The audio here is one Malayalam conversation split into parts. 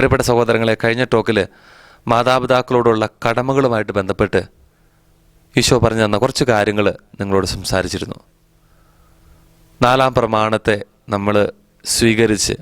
പ്രിയപ്പെട്ട സഹോദരങ്ങളെ കഴിഞ്ഞ ടോക്കിൽ മാതാപിതാക്കളോടുള്ള കടമകളുമായിട്ട് ബന്ധപ്പെട്ട് ഈശോ പറഞ്ഞു തന്ന കുറച്ച് കാര്യങ്ങൾ നിങ്ങളോട് സംസാരിച്ചിരുന്നു. നാലാം പ്രമാണത്തെ നമ്മൾ സ്വീകരിച്ച്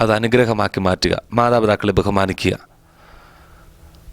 അത് അനുഗ്രഹമാക്കി മാറ്റുക മാതാപിതാക്കളെ ബഹുമാനിക്കുക.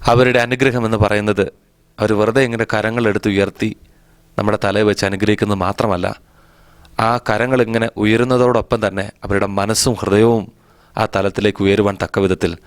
അവരുടെ അനുഗ്രഹം എന്ന് പറയുന്നത് അവർ വെറുതെ ഇങ്ങനെ കരങ്ങളെടുത്ത് ഉയർത്തി നമ്മുടെ തലയിൽ വെച്ച് അനുഗ്രഹിക്കുന്നത് മാത്രമല്ല ആ കരങ്ങൾ ഇങ്ങനെ ഉയരുന്നതോടൊപ്പം തന്നെ അവരുടെ മനസ്സും ഹൃദയവും ആ തലത്തിലേക്ക് ഉയരുവാൻ തക്ക വിധത്തിൽ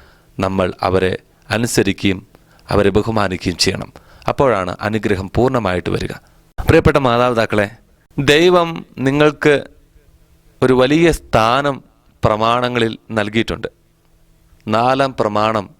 നമ്മൾ അവരെ അനുസരിക്കുകയും അവരെ ബഹുമാനിക്കുകയും ചെയ്യണം. അപ്പോഴാണ് അനുഗ്രഹം പൂർണമായിട്ട് വരിക. പ്രിയപ്പെട്ട മാതാപിതാക്കളെ ദൈവം നിങ്ങൾക്ക് ഒരു വലിയ സ്ഥാനം പ്രമാണങ്ങളിൽ നൽകിയിട്ടുണ്ട്. നാലാം പ്രമാണം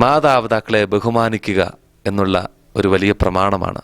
മാതാപിതാക്കളെ ബഹുമാനിക്കുക എന്നുള്ള ഒരു വലിയ പ്രമാണമാണ്.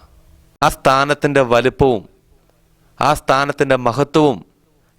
ആ സ്ഥാനത്തിന്റെ വലുപ്പവും ആ സ്ഥാനത്തിന്റെ മഹത്വവും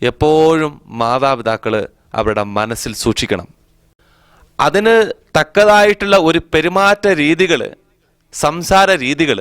എപ്പോഴും മാതാപിതാക്കൾ അവരുടെ മനസ്സിൽ സൂക്ഷിക്കണം. അതിന് തക്കതായിട്ടുള്ള ഒരു പെരുമാറ്റ രീതികൾ സംസാര രീതികൾ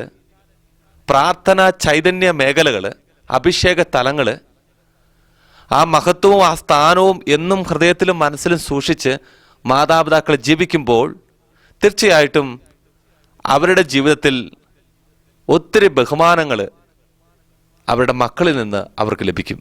പ്രാർത്ഥന ചൈതന്യ മേഖലകൾ അഭിഷേക തലങ്ങൾ ആ മഹത്വവും ആ സ്ഥാനവും എന്നും ഹൃദയത്തിലും മനസ്സിലും സൂക്ഷിച്ച് മാതാപിതാക്കൾ ജീവിക്കുമ്പോൾ തീർച്ചയായിട്ടും അവരുടെ ജീവിതത്തിൽ ഒത്തിരി ബഹുമാനങ്ങൾ അവരുടെ മക്കളിൽ നിന്ന് അവർക്ക് ലഭിക്കും.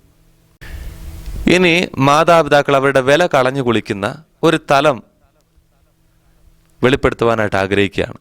ഇനി മാതാപിതാക്കൾ അവരുടെ വില കളഞ്ഞു കുളിക്കുന്ന ഒരു തലം വെളിപ്പെടുത്തുവാനായിട്ട് ആഗ്രഹിക്കുകയാണ്.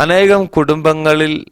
അനേകം കുടുംബങ്ങളിൽ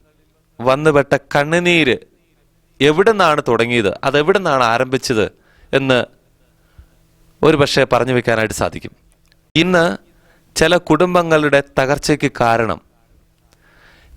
വന്നുപെട്ട കണ്ണുനീര് എവിടെ നിന്നാണ് തുടങ്ങിയത്? അതെവിടെ നിന്നാണ് ആരംഭിച്ചത് എന്ന് ഒരു പക്ഷേ പറഞ്ഞു വെക്കാനായിട്ട് സാധിക്കും. ഇന്ന് ചില കുടുംബങ്ങളുടെ തകർച്ചയ്ക്ക് കാരണം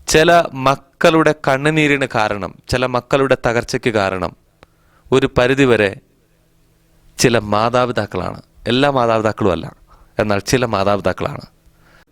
ചില മക്കളുടെ കണ്ണുനീരിന് കാരണം ചില മക്കളുടെ തകർച്ചയ്ക്ക് കാരണം ഒരു പരിധിവരെ ചില മാതാപിതാക്കളാണ്. എല്ലാ മാതാപിതാക്കളും അല്ല. എന്നാൽ ചില മാതാപിതാക്കളാണ്.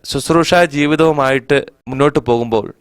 ശുശ്രൂഷ ജീവിതവുമായിട്ട് മുന്നോട്ട് പോകുമ്പോൾ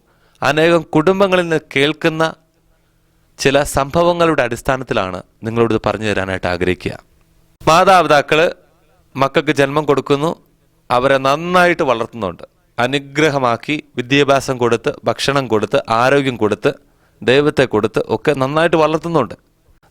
അനേകം കുടുംബങ്ങളിൽ നിന്ന് കേൾക്കുന്ന ചില സംഭവങ്ങളുടെ അടിസ്ഥാനത്തിലാണ് നിങ്ങളോട് ഇത് പറഞ്ഞു തരാനായിട്ട് ആഗ്രഹിക്കുക. മാതാപിതാക്കൾ മക്കൾക്ക് ജന്മം കൊടുക്കുന്നു. അവരെ നന്നായിട്ട് വളർത്തുന്നുണ്ട്. അനുഗ്രഹമാക്കി വിദ്യാഭ്യാസം കൊടുത്ത് ഭക്ഷണം കൊടുത്ത് ആരോഗ്യം കൊടുത്ത് ദൈവത്തെ കൊടുത്ത് ഒക്കെ നന്നായിട്ട് വളർത്തുന്നുണ്ട്.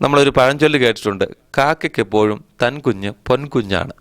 നമ്മളൊരു പഴഞ്ചൊല്ല് കേട്ടിട്ടുണ്ട്. കാക്കയ്ക്ക് എപ്പോഴും തൻ കുഞ്ഞ് പൊൻകുഞ്ഞാണ്.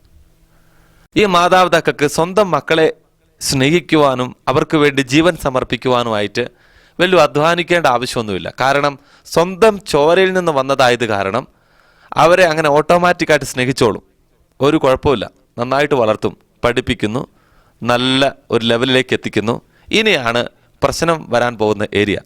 ഈ മാതാപിതാക്കൾക്ക് സ്വന്തം മക്കളെ സ്നേഹിക്കുവാനും അവർക്ക് വേണ്ടി ജീവൻ സമർപ്പിക്കുവാനുമായിട്ട് വലിയ അധ്വാനിക്കേണ്ട ആവശ്യമൊന്നുമില്ല. കാരണം സ്വന്തം ചോരയിൽ നിന്ന് വന്നതായത് കാരണം അവരെ അങ്ങനെ ഓട്ടോമാറ്റിക്കായിട്ട് സ്നേഹിച്ചോളും. ഒരു കുഴപ്പമില്ല നന്നായിട്ട് വളർത്തും പഠിപ്പിക്കുന്നു നല്ല ഒരു ലെവലിലേക്ക് എത്തിക്കുന്നു. ഇനിയാണ് പ്രശ്നം വരാൻ പോകുന്ന ഏരിയ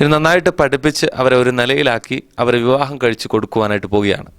ഇനി നന്നായിട്ട് പഠിപ്പിച്ച് അവരെ ഒരു നിലയിലാക്കി അവരെ വിവാഹം കഴിച്ചു കൊടുക്കുവാനായിട്ട് പോവുകയാണ്.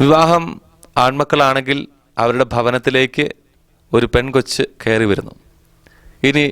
വിവാഹം ആൺമക്കളാണെങ്കിൽ അവരുടെ ഭവനത്തിലേക്ക് ഒരു പെൺകൊച്ച് കയറി വരുന്നു. ഇനി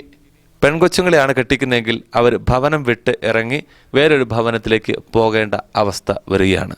പെൺകൊച്ചുങ്ങളെയാണ് കെട്ടിക്കുന്നതെങ്കിൽ അവർ ഭവനം വിട്ട് ഇറങ്ങി വേറൊരു ഭവനത്തിലേക്ക് പോകേണ്ട അവസ്ഥ വരികയാണ്.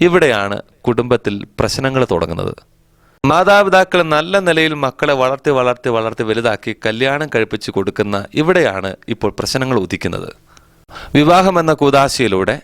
ഇവിടെയാണ് കുടുംബത്തിൽ പ്രശ്നങ്ങൾ തുടങ്ങുന്നത്. മാതാപിതാക്കൾ നല്ല നിലയിൽ മക്കളെ വളർത്തി വളർത്തി വളർത്തി വലുതാക്കി കല്യാണം കഴിപ്പിച്ചു കൊടുക്കുന്ന ഇവിടെയാണ് ഇപ്പോൾ പ്രശ്നങ്ങൾ ഉദിക്കുന്നത്. വിവാഹം എന്ന കൂതാശയിലൂടെ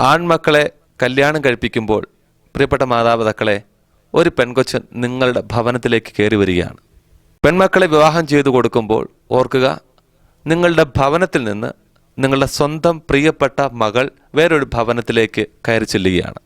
ആൺമക്കളെ കല്യാണം കഴിപ്പിക്കുമ്പോൾ പ്രിയപ്പെട്ട മാതാപിതാക്കളെ ഒരു പെൺകൊച്ച് നിങ്ങളുടെ ഭവനത്തിലേക്ക് കയറി വരികയാണ്. പെൺമക്കളെ വിവാഹം ചെയ്തു കൊടുക്കുമ്പോൾ ഓർക്കുക നിങ്ങളുടെ ഭവനത്തിൽ നിന്ന് നിങ്ങളുടെ സ്വന്തം പ്രിയപ്പെട്ട മകൾ വേറൊരു ഭവനത്തിലേക്ക് കയറി ചെല്ലുകയാണ്.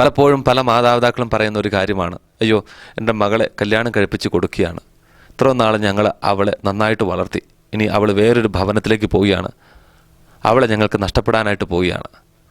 പലപ്പോഴും പല മാതാപിതാക്കളും പറയുന്ന ഒരു കാര്യമാണ്. അയ്യോ എന്റെ മകളെ കല്യാണം കഴിപ്പിച്ച് കൊടുക്കുകയാണ്. ഇത്രയും നാൾ ഞങ്ങൾ അവളെ നന്നായിട്ട് വളർത്തി. ഇനി അവൾ വേറൊരു ഭവനത്തിലേക്ക് പോവുകയാണ്. അവളെ ഞങ്ങൾക്ക് നഷ്ടപ്പെടാനായിട്ട് പോവുകയാണ്.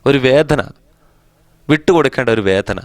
ഒരു വേദന. വിട്ടുകൊടുക്കേണ്ട ഒരു വേദന.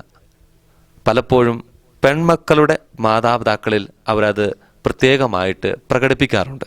പലപ്പോഴും പെൺമക്കളുടെ മാതാപിതാക്കളിൽ അവരത് പ്രത്യേകമായിട്ട് പ്രകടിപ്പിക്കാറുണ്ട്.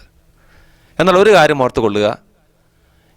എന്നാൽ ഒരു കാര്യം ഓർത്തുകൊള്ളുക.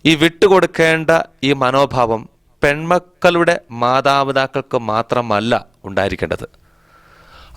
ഈ വിട്ടുകൊടുക്കേണ്ട ഈ മനോഭാവം പെൺമക്കളുടെ മാതാപിതാക്കൾക്ക് മാത്രമല്ല ഉണ്ടായിരിക്കേണ്ടത്.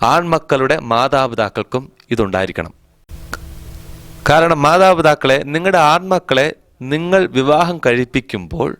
ആൺമക്കളുടെ മാതാപിതാക്കൾക്കും ഇതുണ്ടായിരിക്കണം. കാരണം മാതാപിതാക്കളെ നിങ്ങളുടെ ആൺമക്കളെ നിങ്ങൾ വിവാഹം കഴിപ്പിക്കുമ്പോൾ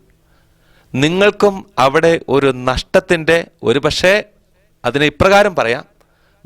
നിങ്ങൾക്കും അവിടെ ഒരു നഷ്ടത്തിന്റെ ഒരു പക്ഷേ അതിനെ ഇപ്രകാരം പറയാം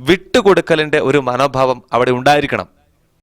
വിട്ടുകൊടുക്കലിന്റെ ഒരു മനോഭാവം അവിടെ ഉണ്ടായിരിക്കണം.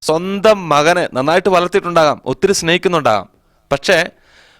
സ്വന്തം മകനെ നന്നായിട്ട് വളർത്തിയിട്ടുണ്ടാകാം ഒത്തിരി സ്നേഹിക്കുന്നുണ്ടാകാം. പക്ഷേ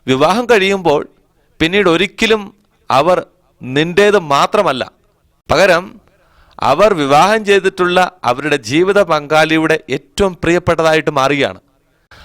വിവാഹം കഴിയുമ്പോൾ പിന്നീട് ഒരിക്കലും അവർ നിന്റേത് മാത്രമല്ല. പകരം അവർ വിവാഹം ചെയ്തിട്ടുള്ള അവരുടെ ജീവിത പങ്കാളിയുടെ ഏറ്റവും പ്രിയപ്പെട്ടതായിട്ട് മാറുകയാണ്.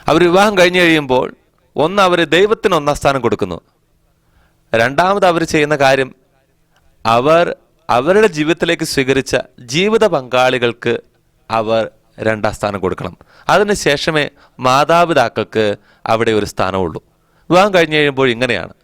അവർ വിവാഹം കഴിഞ്ഞു കഴിയുമ്പോൾ ഒന്ന് അവർ ദൈവത്തിന് ഒന്നാം സ്ഥാനം കൊടുക്കുന്നു. രണ്ടാമത് അവർ ചെയ്യുന്ന കാര്യം അവർ അവരുടെ ജീവിതത്തിലേക്ക് സ്വീകരിച്ച ജീവിത പങ്കാളികൾക്ക് അവർ രണ്ടാം സ്ഥാനം കൊടുക്കണം. അതിനുശേഷമേ മാതാപിതാക്കൾക്ക് അവിടെ ഒരു സ്ഥാനമുള്ളൂ. വിവാഹം കഴിഞ്ഞ് കഴിയുമ്പോൾ ഇങ്ങനെയാണ്.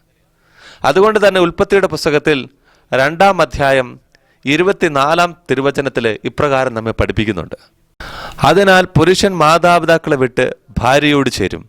അതുകൊണ്ട് തന്നെ ഉൽപ്പത്തിയുടെ പുസ്തകത്തിൽ രണ്ടാം അധ്യായം ഇരുപത്തിനാലാം തിരുവചനത്തിൽ ഇപ്രകാരം നമ്മെ പഠിപ്പിക്കുന്നുണ്ട്. അതിനാൽ പുരുഷൻ മാതാപിതാക്കളെ വിട്ട് ഭാര്യയോട് ചേരും.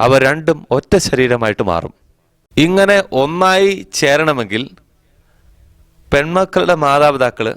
അവ രണ്ടും ഒറ്റ ശരീരമായിട്ട് മാറും. ഇങ്ങനെ ഒന്നായി ചേരണമെങ്കിൽ പെൺമക്കളുടെ മാതാപിതാക്കൾ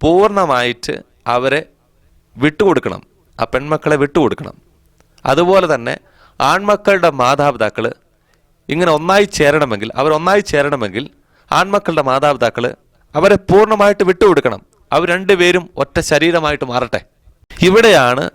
പൂർണമായിട്ട് അവരെ വിട്ടുകൊടുക്കണം. ആ പെൺമക്കളെ വിട്ടുകൊടുക്കണം. അതുപോലെ തന്നെ ആൺമക്കളുടെ മാതാപിതാക്കൾ ഇങ്ങനെ ഒന്നായി ചേരണമെങ്കിൽ അവർ ഒന്നായി ചേരണമെങ്കിൽ ആൺമക്കളുടെ മാതാപിതാക്കൾ അവരെ പൂർണമായിട്ട് വിട്ടുകൊടുക്കണം. അവർ രണ്ടുപേരും ഒറ്റ ശരീരമായിട്ട് മാറട്ടെ. ഇവിടെയാണ്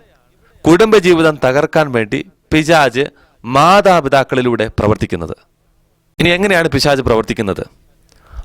കുടുംബജീവിതം തകർക്കാൻ വേണ്ടി പിശാജ് മാതാപിതാക്കളിലൂടെ പ്രവർത്തിക്കുന്നത്. ഇനി എങ്ങനെയാണ് പിശാജ് പ്രവർത്തിക്കുന്നത്?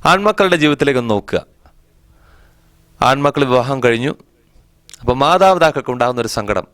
ആൺമക്കളുടെ ജീവിതത്തിലേക്ക് ഒന്ന് നോക്കുക. ആൺമക്കൾ വിവാഹം കഴിഞ്ഞു. അപ്പോൾ മാതാപിതാക്കൾക്ക് ഉണ്ടാകുന്ന ഒരു സങ്കടം.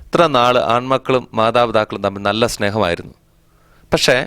ഇത്ര നാൾ ആൺമക്കളും മാതാപിതാക്കളും തമ്മിൽ നല്ല സ്നേഹമായിരുന്നു. പക്ഷേ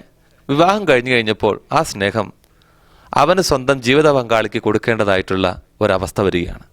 വിവാഹം കഴിഞ്ഞു കഴിഞ്ഞപ്പോൾ ആ സ്നേഹം അവന് സ്വന്തം ജീവിത പങ്കാളിക്ക് കൊടുക്കേണ്ടതായിട്ടുള്ള ഒരവസ്ഥ വരികയാണ്.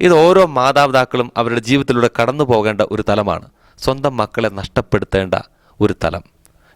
ഇത് ഓരോ മാതാപിതാക്കളും അവരുടെ ജീവിതത്തിലൂടെ കടന്നു പോകേണ്ട ഒരു തലമാണ്. സ്വന്തം മക്കളെ നഷ്ടപ്പെടുത്തേണ്ട ഒരു തലം.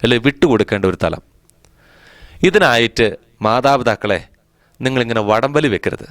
അല്ലെങ്കിൽ വിട്ടുകൊടുക്കേണ്ട ഒരു തലം. ഇതിനായിട്ട് മാതാപിതാക്കളെ നിങ്ങളിങ്ങനെ വടംവലി വെക്കരുത്.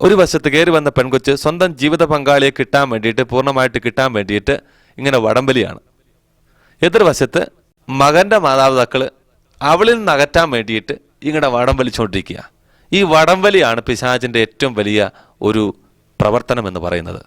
ഒരു വശത്ത് കയറി വന്ന പെൺകൊച്ച് സ്വന്തം ജീവിത പങ്കാളിയെ കിട്ടാൻ വേണ്ടിയിട്ട് പൂർണമായിട്ട് കിട്ടാൻ വേണ്ടിയിട്ട് ഇങ്ങനെ വടംവലിയാണ്. എതിർവശത്ത് മകന്റെ മാതാപിതാക്കൾ അവളിൽ നിന്ന് അകറ്റാൻ വേണ്ടിയിട്ട് ഇങ്ങനെ വടം വലിച്ചുകൊണ്ടിരിക്കുക ഈ വടം വലിയാണ് പിശാചിന്റെ ഏറ്റവും വലിയ ഒരു പ്രവർത്തനം എന്ന് പറയുന്നത്.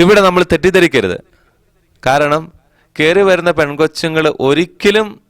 ഇവിടെ നമ്മൾ തെറ്റിദ്ധരിക്കരുത്. കാരണം കയറി വരുന്ന പെൺകൊച്ചുങ്ങൾ ഒരിക്കലും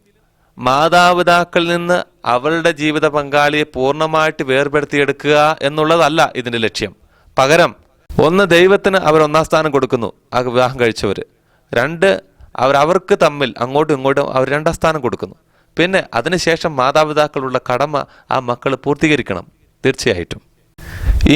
മാതാപിതാക്കളിൽ നിന്ന് അവളുടെ ജീവിത പങ്കാളിയെ പൂർണമായിട്ട് വേർപെടുത്തിയെടുക്കുക എന്നുള്ളതല്ല ഇതിന്റെ ലക്ഷ്യം. പകരം ഒന്ന് ദൈവത്തിന് അവർ ഒന്നാം സ്ഥാനം കൊടുക്കുന്നു ആ വിവാഹം കഴിച്ചവർ രണ്ട് അവർ അവർക്ക് തമ്മിൽ അങ്ങോട്ടും ഇങ്ങോട്ടും അവർ രണ്ടാം സ്ഥാനം കൊടുക്കുന്നു. പിന്നെ അതിനുശേഷം മാതാപിതാക്കളുള്ള കടമ ആ മക്കൾ പൂർത്തീകരിക്കണം തീർച്ചയായിട്ടും.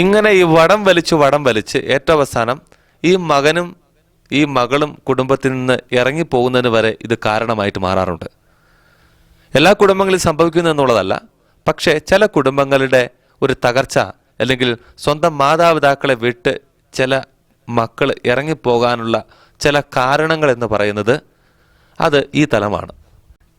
ഇങ്ങനെ ഈ വടം വലിച്ചു വടം വലിച്ച് ഏറ്റവും അവസാനം ഈ മകനും ഈ മകളും കുടുംബത്തിൽ നിന്ന് ഇറങ്ങിപ്പോകുന്നതിന് വരെ ഇത് കാരണമായിട്ട് മാറാറുണ്ട്. എല്ലാ കുടുംബങ്ങളിലും സംഭവിക്കുന്നു എന്നുള്ളതല്ല പക്ഷേ ചില കുടുംബങ്ങളുടെ ഒരു തകർച്ച അല്ലെങ്കിൽ സ്വന്തം മാതാപിതാക്കളെ വിട്ട് ചില മക്കൾ ഇറങ്ങിപ്പോകാനുള്ള ചില കാരണങ്ങൾ എന്ന് പറയുന്നത് അത് ഈ തലമാണ്.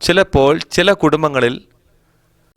ചിലപ്പോൾ ചില കുടുംബങ്ങളിൽ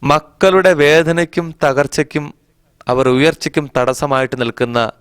മക്കളുടെ വേദനയ്ക്കും തകർച്ചയ്ക്കും അവർ ഉയർച്ചയ്ക്കും തടസ്സമായിട്ട് നിൽക്കുന്ന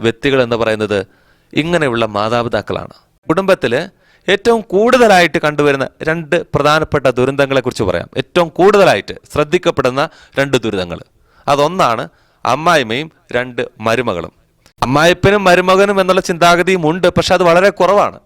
വ്യക്തികൾ എന്ന് പറയുന്നത് ഇങ്ങനെയുള്ള മാതാപിതാക്കളാണ്. കുടുംബത്തിൽ ഏറ്റവും കൂടുതലായിട്ട് കണ്ടുവരുന്ന രണ്ട് പ്രധാനപ്പെട്ട ദുരന്തങ്ങളെക്കുറിച്ച് പറയാം. ഏറ്റവും കൂടുതലായിട്ട് ശ്രദ്ധിക്കപ്പെടുന്ന രണ്ട് ദുരിതങ്ങൾ അതൊന്നാണ് അമ്മായിമ്മയും രണ്ട് മരുമകളും. അമ്മായിപ്പനും മരുമകനും എന്നുള്ള ചിന്താഗതിയും ഉണ്ട് പക്ഷെ അത് വളരെ കുറവാണ്.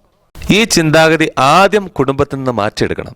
ഈ ചിന്താഗതി ആദ്യം കുടുംബത്തിൽ നിന്ന് മാറ്റിയെടുക്കണം.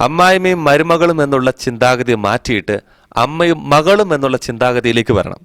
അമ്മായിമ്മയും മരുമകളും എന്നുള്ള ചിന്താഗതി മാറ്റിയിട്ട് അമ്മയും മകളും എന്നുള്ള ചിന്താഗതിയിലേക്ക് വരണം.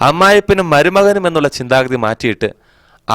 അമ്മായിപ്പനും മരുമകനും എന്നുള്ള ചിന്താഗതി മാറ്റിയിട്ട്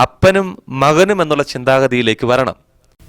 അപ്പനും മകനും എന്നുള്ള ചിന്താഗതിയിലേക്ക് വരണം.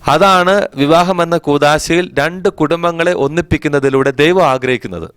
അതാണ് വിവാഹം എന്ന കൂതാശയിൽ രണ്ട് കുടുംബങ്ങളെ ഒന്നിപ്പിക്കുന്നതിലൂടെ ദൈവം ആഗ്രഹിക്കുന്നത്.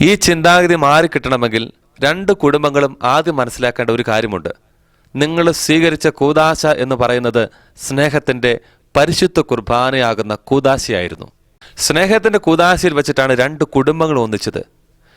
ഈ ചിന്താഗതി മാറിക്കിട്ടണമെങ്കിൽ രണ്ട് കുടുംബങ്ങളും ആദ്യം മനസ്സിലാക്കേണ്ട ഒരു കാര്യമുണ്ട്. നിങ്ങൾ സ്വീകരിച്ച കൂതാശ എന്ന് പറയുന്നത് സ്നേഹത്തിന്റെ പരിശുദ്ധ കുർബാനയാകുന്ന കൂതാശയായിരുന്നു സ്നേഹത്തിന്റെ കൂതാശയിൽ വെച്ചിട്ടാണ് രണ്ട് കുടുംബങ്ങൾ ഒന്നിച്ചത്.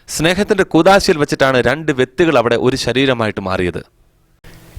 സ്നേഹത്തിന്റെ കൂതാശയിൽ വെച്ചിട്ടാണ് രണ്ട് വ്യക്തികൾ അവിടെ ഒരു ശരീരമായിട്ട് മാറിയത്.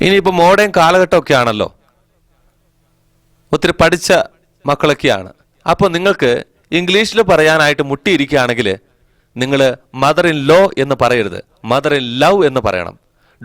ഇനിയിപ്പോൾ മോഡേൺ കാലഘട്ടമൊക്കെ ആണല്ലോ ഒത്തിരി പഠിച്ച മക്കളൊക്കെയാണ്. അപ്പോൾ നിങ്ങൾക്ക് ഇംഗ്ലീഷിൽ പറയാനായിട്ട് മുട്ടിയിരിക്കുകയാണെങ്കിൽ നിങ്ങൾ മദർ ഇൻ ലോ എന്ന് പറയരുത്. മദർ ഇൻ ലവ് എന്ന് പറയണം.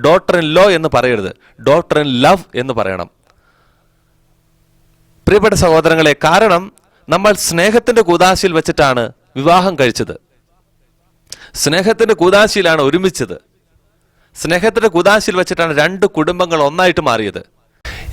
ഡോക്ടർ ഇൻ ലോ എന്ന് പറയരുത്. ഡോക്ടർ ഇൻ ലവ് എന്ന് പറയണം. പ്രിയപ്പെട്ട സഹോദരങ്ങളെ കാരണം നമ്മൾ സ്നേഹത്തിന്റെ കൂതാശയിൽ വെച്ചിട്ടാണ് വിവാഹം കഴിച്ചത്. സ്നേഹത്തിന്റെ കൂതാശയിലാണ് ഒരുമിച്ചത്. സ്നേഹത്തിന്റെ കൂതാശയിൽ വെച്ചിട്ടാണ് രണ്ട് കുടുംബങ്ങൾ ഒന്നായിട്ട് മാറിയത്.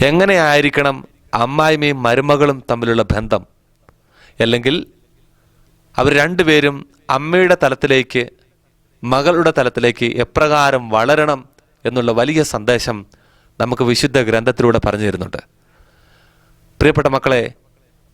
എങ്ങനെയായിരിക്കണം അമ്മായിമയും മരുമകളും തമ്മിലുള്ള ബന്ധം? അല്ലെങ്കിൽ അവർ രണ്ടുപേരും അമ്മയുടെ തലത്തിലേക്ക് മകളുടെ തലത്തിലേക്ക് എപ്രകാരം വളരണം എന്നുള്ള വലിയ സന്ദേശം നമുക്ക് വിശുദ്ധ ഗ്രന്ഥത്തിലൂടെ പറഞ്ഞു തരുന്നുണ്ട്. പ്രിയപ്പെട്ട മക്കളെ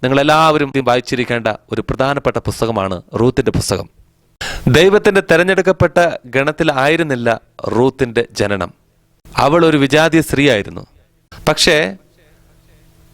നിങ്ങളെല്ലാവരും വായിച്ചിരിക്കേണ്ട ഒരു പ്രധാനപ്പെട്ട പുസ്തകമാണ് റൂത്തിന്റെ പുസ്തകം. ദൈവത്തിന്റെ തിരഞ്ഞെടുക്കപ്പെട്ട ഗണത്തിലായിരുന്നില്ല റൂത്തിന്റെ ജനനം. അവൾ ഒരു വിജാതീയ സ്ത്രീയായിരുന്നു. പക്ഷേ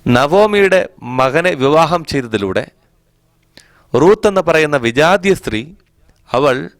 നവോമിയുടെ മകനെ വിവാഹം ചെയ്തതിലൂടെ റൂത്ത് എന്ന് പറയുന്ന വിജാതിയ സ്ത്രീ അവൾ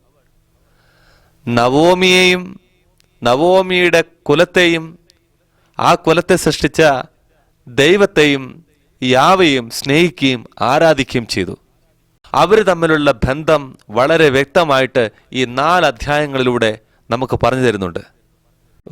നവോമിയെയും നവോമിയുടെ കുലത്തെയും ആ കുലത്തെ സൃഷ്ടിച്ച ദൈവത്തെയും യാവയും സ്നേഹിക്കുകയും ആരാധിക്കുകയും ചെയ്തു. അവർ തമ്മിലുള്ള ബന്ധം വളരെ വ്യക്തമായിട്ട് ഈ നാല് അധ്യായങ്ങളിലൂടെ നമുക്ക് പറഞ്ഞു തരുന്നുണ്ട്.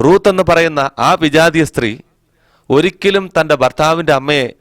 റൂത്ത് എന്ന് പറയുന്ന ആ വിജാതിയ സ്ത്രീ ഒരിക്കലും തന്റെ ഭർത്താവിന്റെ അമ്മയെ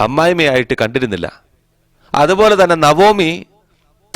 അമ്മായിമ്മയായിട്ട് കണ്ടിരുന്നില്ല. അതുപോലെ തന്നെ നവോമി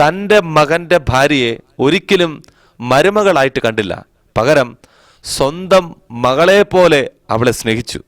തന്റെ മകന്റെ ഭാര്യയെ ഒരിക്കലും മരുമകളായിട്ട് കണ്ടില്ല. പകരം സ്വന്തം മകളെപ്പോലെ പോലെ അവളെ സ്നേഹിച്ചു.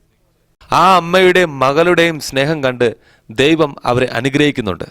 ആ അമ്മയുടെയും മകളുടെയും സ്നേഹം കണ്ട് ദൈവം അവരെ അനുഗ്രഹിക്കുന്നുണ്ട്.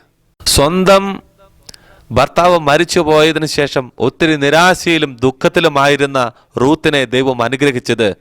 സ്വന്തം ഭർത്താവ് മരിച്ചു പോയതിനു ശേഷം ഒത്തിരി നിരാശയിലും ദുഃഖത്തിലുമായിരുന്ന റൂത്തിനെ ദൈവം അനുഗ്രഹിച്ചത്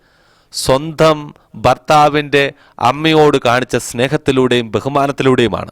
സ്വന്തം ഭർത്താവിന്റെ അമ്മയോട് കാണിച്ച സ്നേഹത്തിലൂടെയും ബഹുമാനത്തിലൂടെയുമാണ്.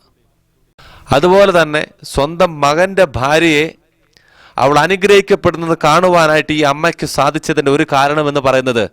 അതുപോലെ തന്നെ സ്വന്തം മകന്റെ ഭാര്യയെ അവൾ അനുഗ്രഹിക്കപ്പെടുന്നത് കാണുവാനായിട്ട് ഈ അമ്മയ്ക്ക് സാധിച്ചതിന്റെ ഒരു കാരണമെന്ന് പറയുന്നത്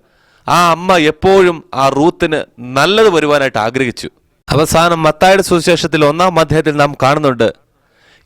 ആ അമ്മ എപ്പോഴും ആ റൂത്തിന് നല്ലത് വരുവാനായിട്ട് ആഗ്രഹിച്ചു. അവസാനം മത്തായുടെ സുവിശേഷത്തിൽ ഒന്നാം അധ്യായത്തിൽ നാം കാണുന്നുണ്ട്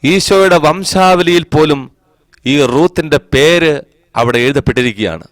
ഈശോയുടെ വംശാവലിയിൽ പോലും ഈ റൂത്തിന്റെ പേര് അവിടെ എഴുതപ്പെട്ടിരിക്കുകയാണ്.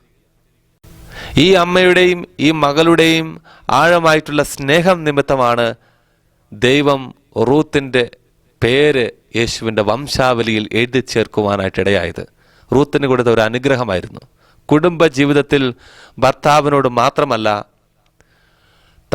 ഈ അമ്മയുടെയും ഈ മകളുടെയും ആഴമായിട്ടുള്ള സ്നേഹം നിമിത്തമാണ് ദൈവം റൂത്തിന്റെ പേര് യേശുവിന്റെ വംശാവലിയിൽ എഴുതി ചേർക്കുവാനായിട്ട് ഇടയായത് റൂത്തിന് കൊടുത്ത ഒരു അനുഗ്രഹമായിരുന്നു. കുടുംബ ജീവിതത്തിൽ ഭർത്താവിനോട് മാത്രമല്ല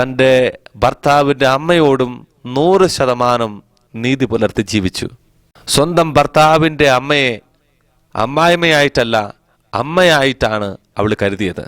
തന്റെ ഭർത്താവിന്റെ അമ്മയോടും നൂറ് ശതമാനം നീതി പുലർത്തി ജീവിച്ചു. സ്വന്തം ഭർത്താവിന്റെ അമ്മയെ അമ്മായിമ്മയായിട്ടല്ല അമ്മയായിട്ടാണ് അവൾ കരുതിയത്.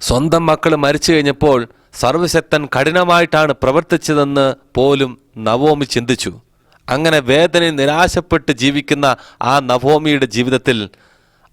സ്വന്തം മക്കൾ മരിച്ചു കഴിഞ്ഞപ്പോൾ സർവശക്തൻ കഠിനമായിട്ടാണ് പ്രവർത്തിച്ചതെന്ന് പോലും നവോമി ചിന്തിച്ചു. അങ്ങനെ വേദനയിൽ നിരാശപ്പെട്ട് ജീവിക്കുന്ന ആ നവോമിയുടെ ജീവിതത്തിൽ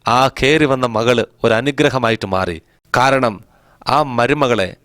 ആ കയറി വന്ന മകൾ ഒരു അനുഗ്രഹമായിട്ട് മാറി. കാരണം ആ മരുമകളെ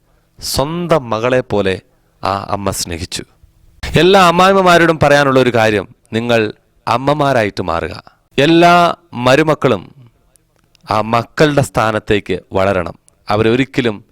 സ്വന്തം മകളെ പോലെ ആ അമ്മ സ്നേഹിച്ചു. എല്ലാ അമ്മായിമ്മമാരോടും പറയാനുള്ള ഒരു കാര്യം നിങ്ങൾ അമ്മമാരായിട്ട് മാറുക. എല്ലാ മരുമക്കളും ആ മക്കളുടെ സ്ഥാനത്തേക്ക് വളരണം. അവരൊരിക്കലും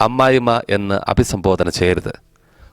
അമ്മായിമ്മ എന്ന് അഭിസംബോധന ചെയ്യരുത്.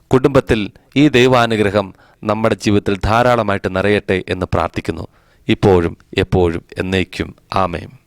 കുടുംബത്തിൽ ഈ ദൈവാനുഗ്രഹം നമ്മുടെ ജീവിതത്തിൽ ധാരാളമായിട്ട് നിറയട്ടെ എന്ന് പ്രാർത്ഥിക്കുന്നു. ഇപ്പോഴും എപ്പോഴും എന്നേക്കും. ആമയും